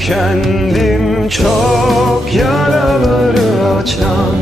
Tükendim çok yaraları açan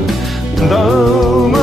Dağılmıyor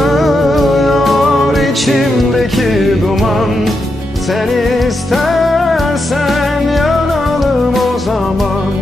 içimdeki duman. Sen istersen yanalım o zaman.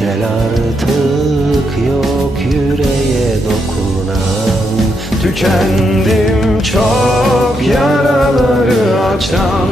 Gel artık yok yüreğe dokunan. Tükendim çok yaraları açan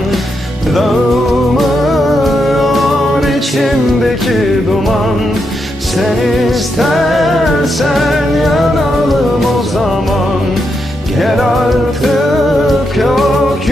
Dağılmıyor Sen istersen yanalım o zaman. Gel artık yok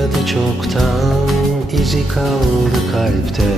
vardı çoktan izi kaldı kalpte.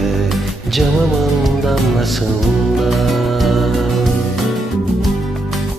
Camımın damlasında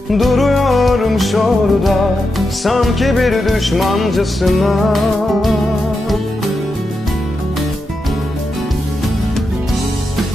Duruyormuş orada sanki bir düşmancasına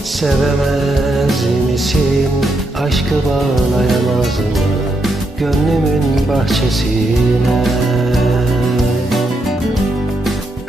Sevemez misin aşkı bağlayamaz mı? Gönlümün bahçesine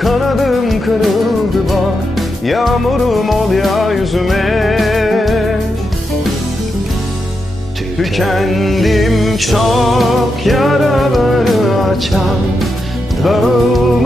Kanadım kırıldı bak Yağmurum ol ya yüzüme. Tükendim çok yaraları açan Dağılmıyor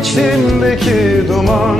içimdeki duman.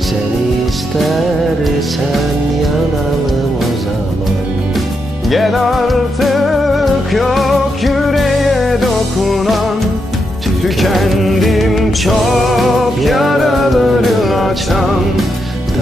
Sen istersen yanalım o zaman. Gel artık yok Tükendim çok yaraları açan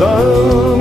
Dağılmıyor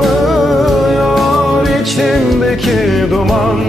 içimdeki duman.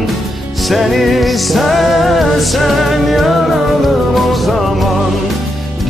Sen istersen yanalım o zaman.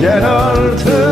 Gel artık